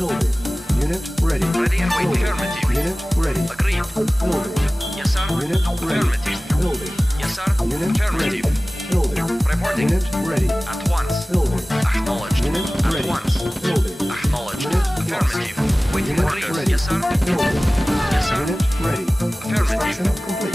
Building. Unit ready. Ready and wait. Affirmative. Unit ready. Agreed. Building. Yes, sir. Unit ready. Affirmative. Building. Yes, sir. Unit Affirmative. Ready. Building. Reporting. Unit ready. At once. Building. Acknowledged. Unit At ready. once. Building. Acknowledged. Unit Affirmative. Waiting orders. Yes, sir. Building. Yes, sir. Unit ready. Affirmative. Construction complete.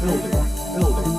building, building,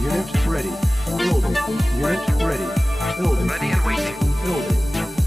unit ready, building, unit ready, building. Ready and waiting. Building.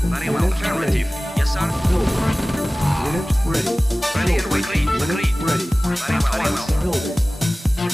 Very well, unit affirmative. Ready. Yes, sir. Building. Unit ready. Ready building. and waiting. Unit Agree. ready. Very well, very well. Building.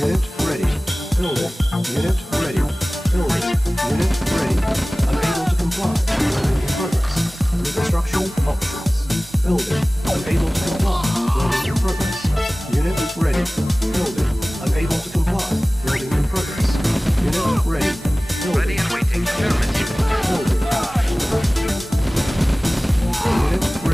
Unit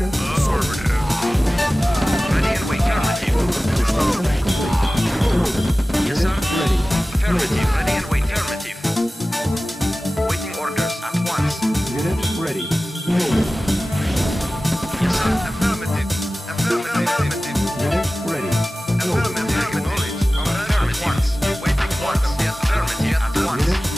future.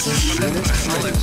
Knowledge. Knowledge.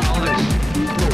Knowledge.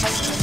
Yes,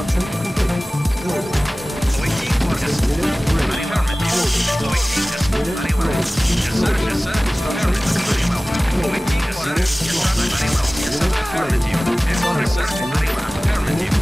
construction. Affirmative. Affirmative. Affirmative.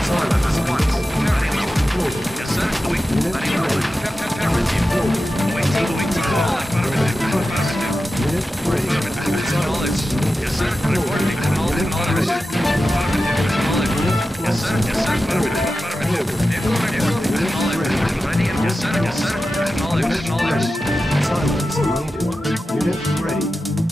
Affirmative.